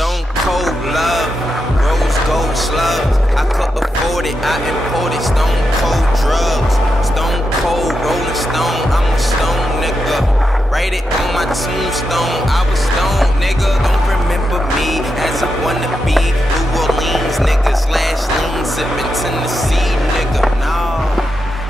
stone cold love, rose gold slugs. I could afford it, I imported stone cold drugs. Stone cold rolling stone, I'm a stone nigga. Write it on my tombstone, I was stone nigga. Don't remember me as I wanna be. New Orleans nigga, slash lean, sipping Tennessee nigga. Nah,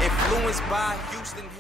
influenced by Houston.